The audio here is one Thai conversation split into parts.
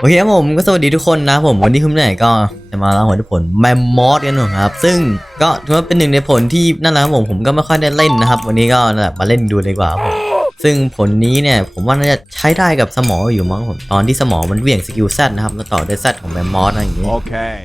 โอเคครับผมก็สวัสดีทุกคนนะผมวันนี้คุณไหนก็จะมาเล่าผลผลแมมมอสกันนะครับ ซึ่งก็ถือว่าเป็นหนึ่งในผลที่นั่นแหละครับผมผมก็ไม่ค่อยได้เล่นนะครับ วันนี้ก็นั่นแหละมาเล่นดูดีกว่าครับผมซึ่งผลนี้เนี่ยผมว่าน่าจะใช้ได้กับสมออยู่มั้งผมตอนที่สมอมันเหวี่ยงสกิลแซดนะครับแล้วต่อด้วยแซดของแมมมอสอะไรอย่างงี้ Okay.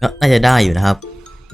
ก็น่าจะได้อยู่นะครับ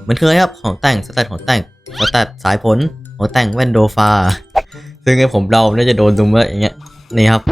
เหมือนเคยครับของแต่งสแตทของแต่งสแตทสายผลของแต่งแว่นโดฟาซึ่งไอ้ผมเราน่าจะโดนดุมแล้วอย่างเงี้ยนี่ครับ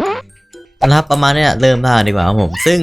นะครับประมาณนี้เริ่มได้ดีกว่าครับผม ซึ่ง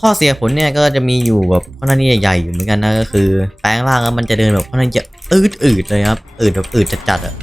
ข้อเสียผลเนี่ยก็จะมีอยู่แบบค่อนข้างที่ใหญ่อยู่เหมือนกันนะก็คือ แปลงร่างแล้วมันจะเดินแบบค่อนข้างจะอืดอืดเลยครับอืดแบบอืดจัดๆอะ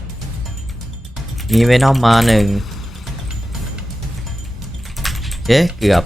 มีเวนอมมาหนึ่งเจ๊เกือบ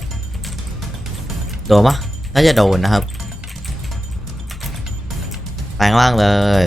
โดนปะน่าจะโดนนะครับ แปลงร่างเลย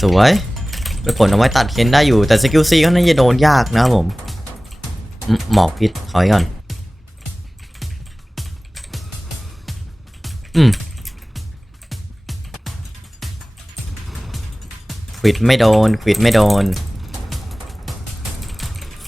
สวย ไปผลเอาไว้ตัดเคนได้อยู่แต่สกิลซีก็น่าจะโดนยากนะผมหมอกพิษถอยก่อน อืมควิดไม่โดนควิดไม่โดน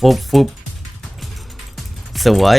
ฟุบฟุบสวย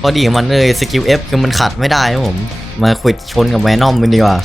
พอดีมันเลยสกิล F คือมันขัดไม่ได้ครับผม มาควิดชนกับแวนอมมันดีกว่า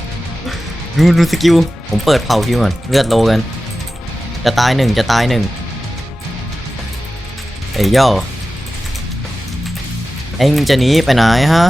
ดูดูสกิล ผมเปิดเผาคิวก่อน เลือดโลกัน จะตายหนึ่งจะตายหนึ่งเอ้ยโย่เอ็งจะหนีไปไหนฮะ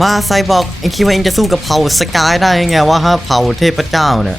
มาไซบอกเอ็งคิดว่าเอ็งจะสู้กับเผ่าสกายได้ยังไงวะฮะเผ่าเทพเจ้าเนี่ย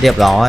เรียบร้อย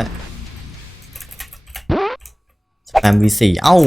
สแปม V4 เอ้า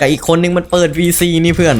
กับอีกคนนึงมันเปิด VC นี่เพื่อน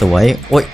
สวยโอ้ย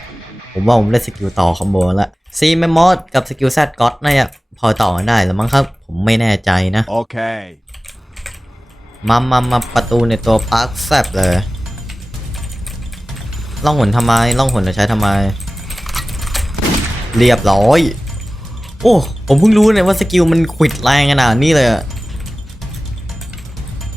ผมว่าผมได้สกิลต่อคอมโบแล้วซีแมมมอสกับสกิลแซดก็อตน่าจะพอต่อกันได้แล้วมั้งครับ ผมไม่แน่ใจนะ Okay. มามามาประตูในตัวปาร์คแซบเลยล่องหนทำไมล่องหนจะใช้ทำไม เรียบร้อย โอ้ผมเพิ่งรู้เนี่ยว่าสกิลมันขวิดแรงขนาดนี้เลยอะ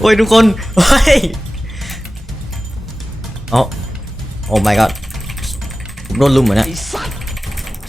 โอ้ยทุกคนเฮ้ยโอ้โอ้ my god ผมโดนลุมเหมือนนะ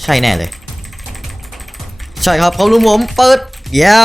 ใช่แน่เลย ใช่ครับเขาลุมผมเปิดเย้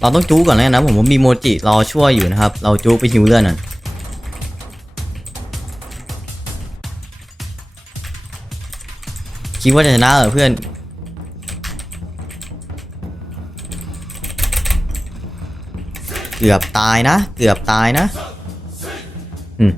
เราต้องจู้ก่อนแล้วนะผมว่ามีโมจิรอช่วยอยู่นะครับ เราจู้ไปฮิวเลือดน่ะคิดว่าจะชนะเหรอเพื่อน เกือบตายนะ เกือบตายนะอืม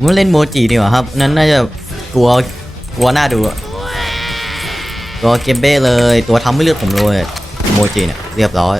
มว่าเล่นโมจิดีกว่าครับ นั้นน่าจะกลัวกลัวหน้าดูตัวเกมเบ้เลย ตัวทำให้เลือดผมเลยโมจิเนี่ยเรียบร้อย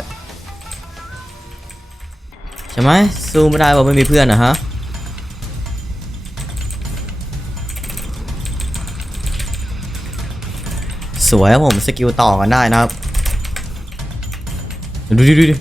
ใช่ไหมสู้ไม่ได้ว่าไม่มีเพื่อนนะฮะ สวยครับผมสกิลต่อกันได้นะครับ ดูดิดูดิ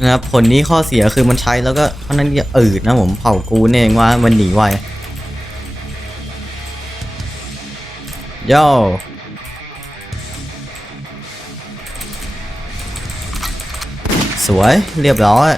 นะครับผลนี้ข้อเสียคือมันใช้แล้วก็ค่อนข้างที่จะอืดนะผมเผากูนเองว่ามันหนีไวโย่สวยเรียบร้อย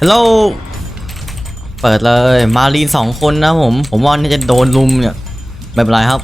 ฮัลโหล เปิดเลยมารีนสองคนนะผมผมว่าน่าจะโดนลุมเนี่ยไม่เป็นไรครับ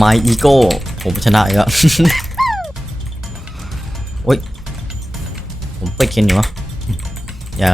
My Ego ผมชนะอีกแล้วโอ๊ยผมเปิดเคนอยู่วะอย่า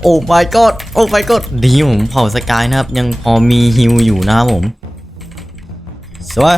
โอ้ my god โอ้ my god ดีผมเผาสกายนะครับ ยังพอมีฮิวอยู่นะครับผมสวย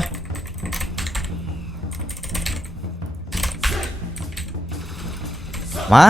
มา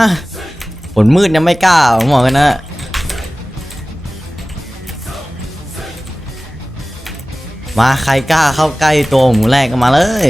ผลมืดยังไม่กล้าผมบอกกันนะ มาใครกล้าเข้าใกล้ตัวหมูแรกก็มาเลย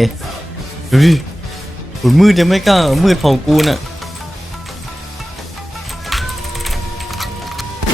ดูดิผลมืดยังไม่กล้ามืดเผากูน่ะ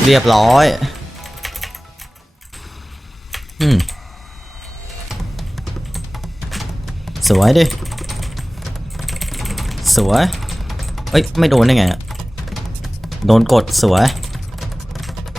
เรียบร้อยอืมสวยดิ สวย เอ้ย ไม่โดนได้ไงอะโดนกดสวย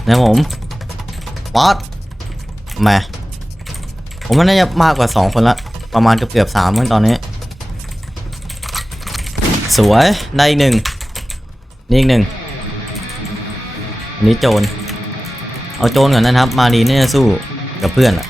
นะผมวัดมา ผมว่าน่าจะมากกว่า2คนละ ประมาณเกือบเกือบๆสามตอนนี้ สวย ได้อีกหนึ่งนี่อีกหนึ่งอันนี้โจร เอาโจรก่อนนะครับ มารีเนี่ยสู้กับเพื่อนอะ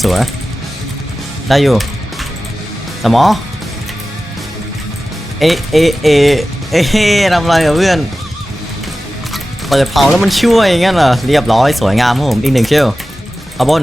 สวย ได้อยู่สมอเอเอเอเอทำไรกับเพื่อน เปิดเผาแล้วมันช่วยอย่างงั้นเหรอเรียบร้อยสวยงามครับผมอีกหนึ่งเชลขบน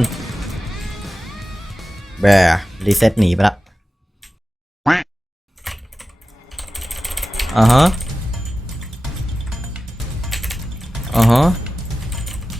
แบร์รีเซ็ตหนีไปละอ่าฮะอ่าฮะ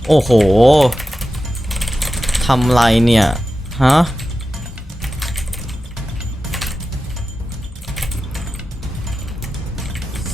โอ้โหทำไรเนี่ยฮะ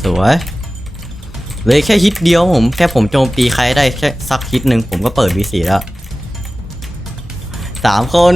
สวย เลยแค่ฮิตเดียวผม แค่ผมโจมตีใครได้แค่สักฮิตหนึ่งผมก็เปิด V4 แล้วสามคน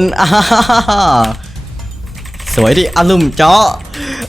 สวยดิอารุมเจาะ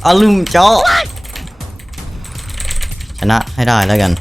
อารุมเจาะชนะให้ได้แล้วกัน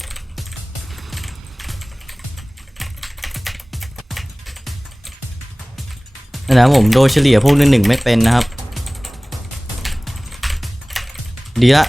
นะผมโดยเฉลี่ยพวกนึงหนึ่งไม่เป็นนะครับ ดีละ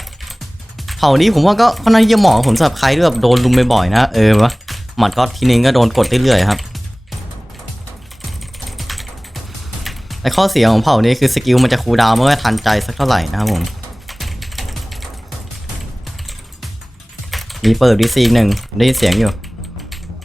เผ่านี้ผมว่าก็ค่อนข้างจะเหมาะกับผมสำหรับใครที่แบบโดนลุมบ่อยๆนะ เออวะหมัดก็ทีนึงก็โดนกดเรื่อยๆครับแต่ข้อเสียของเผ่านี้คือสกิลมันจะคูลดาวน์ไม่ค่อยทันใจสักเท่าไหร่นะครับผมมีเปิดดีซีหนึ่งได้ยินเสียงอยู่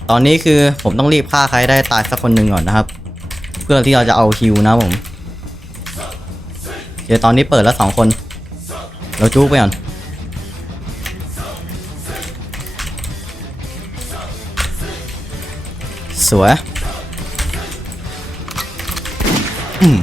ตอนนี้คือผมต้องรีบฆ่าใครได้ตายสักคนหนึ่งก่อนนะครับ เพื่อที่เราจะเอาฮิวนะผมเดี๋ยวตอนนี้เปิดแล้วสองคน เราจู้ไปก่อน สวยอืม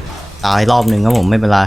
ตายรอบหนึ่งครับผมไม่เป็นไร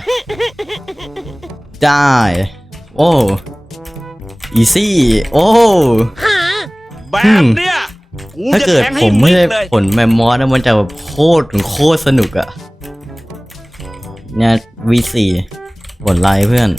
ได้ โอ้อีซี่ โอ้แบบเนี้ยกูถ้าจะเกิดแทงผให้มมิไม่ดได้เลยผลแมมมอสนะมันจะแบบโคตรถึงโคตรสนุกอะเนี่ย V4 ผลไลน์เพื่อน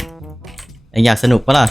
เอ็งอยากสนุกปะล่ะ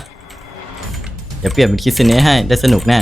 เดี๋ยวเปลี่ยนเป็นคิดเซเน่ให้ได้สนุกแน่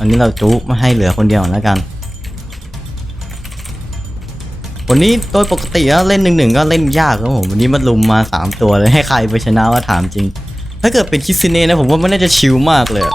อันนี้เราจุมาให้เหลือคนเดียวแล้วกัน วันนี้โดยปกติแล้วเล่นหนึ่งหนึ่งก็เล่นยากครับผมวันนี้มันลุมมาสามตัวเลยให้ใครไปชนะว่าถามจริง ถ้าเกิดเป็นคิสเน่นะผมว่ามันน่าจะชิลมากเลย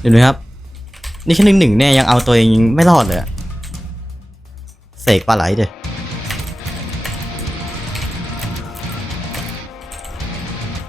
เดี๋ยวนะครับนี่แค่หนึ่งหนึ่งเนี่ยยังเอาตัวเองไม่รอดเลยเสกปลาไหลเดี๋ย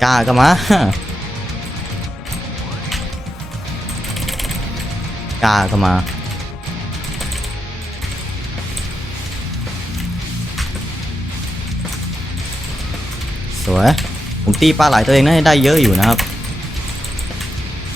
กล้าก็มากล้าก็มาสวยผมตีปลาไหลตัวเองน่าจะได้เยอะอยู่นะครับ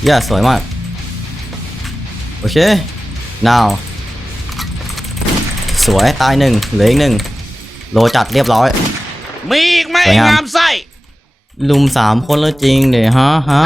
ย่าสวยมาก โอเค now สวยตายหนึ่งเหลืออีกหนึ่งโลจัดเรียบร้อย มีอีกไหมสวยงาม งามไส้ ลุมสามคนแล้วจริงเดี๋ยฮะฮะ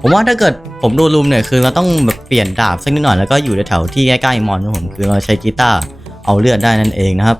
ผมว่าถ้าเกิดผมโดนลุมเนี่ยคือเราต้องแบบเปลี่ยนดาบสักนิดหน่อยแล้วก็อยู่แถวที่ใกล้ๆมอนครับผมคือเราใช้กีตาร์เอาเลือดได้นั่นเองนะครับ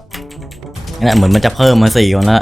นั่นเหมือนมันจะเพิ่มมาสี่คนละ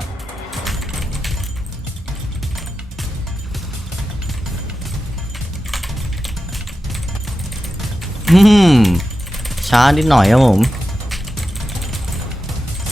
อืมช้านิดหน่อยครับผม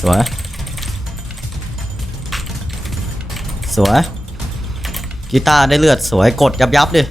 สวย สวยกีตาร์ได้เลือดสวยกดยับยับดิ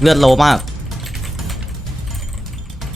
เลือดโลมาก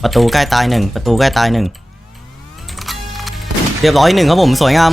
ประตูใกล้ตายหนึ่งประตูใกล้ตายหนึ่งเรียบร้อยหนึ่งครับผมสวยงาม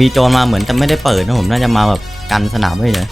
มีโจรมาเหมือนจะไม่ได้เปิดนะผมน่าจะมาแบบกันสนามไว้เลย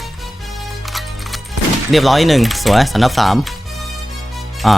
เรียบร้อยหนึ่งสวยสันดับสามอ่า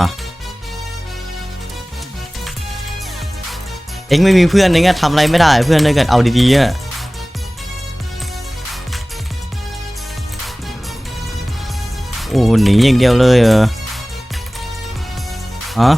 เอ็งไม่มีเพื่อนเอ็งก็ทำอะไรไม่ได้เพื่อนด้วยกันเอาดีๆอะ อ้หนีอย่างเดียวเลยเออฮะ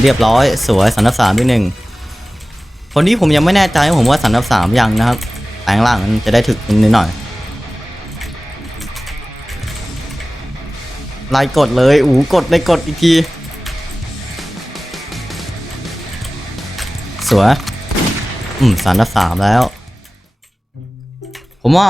เรียบร้อยสวยสันดับสามด้วยหนึ่งคนนี้ผมยังไม่แน่ใจผมว่าสันดับสามยังนะครับแปลงล่างมันจะได้ถึกนิดหน่อยไล่กดเลยอู้กดเลยกดอีกทีสวยอืมสันดับสามแล้ว ผมว่า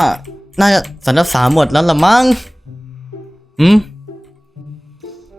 น่าจะสันดับสามหมดแล้วละมั้งอืม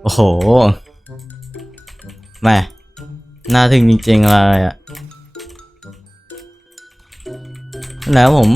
โอ้โหแม่น่าทึ่งจริงๆเลยอะแล้วผม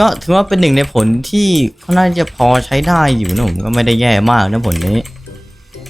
ก็ถือว่าเป็นหนึ่งในผลที่เขาน่าจะพอใช้ได้อยู่นะผมก็ไม่ได้แย่มากนะผลนี้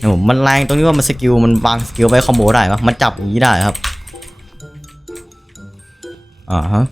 นะผมมันแรงตรงที่ว่ามันสกิลมันวางสกิลไปคอมโบได้ปะมันจับอย่างนี้ได้ครับอ่าฮะ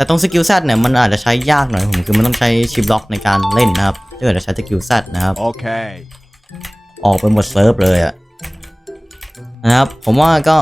แต่ตรงสกิลแซดเนี่ยมันอาจจะใช้ยากหน่อยผมคือมันต้องใช้ชิปล็อกในการเล่นนะครับถ้าเกิดจะใช้สกิลแซดนะครับ Okay. ออกไปหมดเซิร์ฟเลยอะนะครับผมว่าก็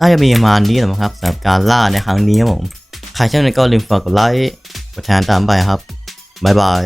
น่าจะมีประมาณนี้แหละมั้งครับสำหรับการล่าในครั้งนี้ครับผมใครชอบในก็ลืมฝากกดไลค์กดแชร์ตามไปครับบ๊ายบาย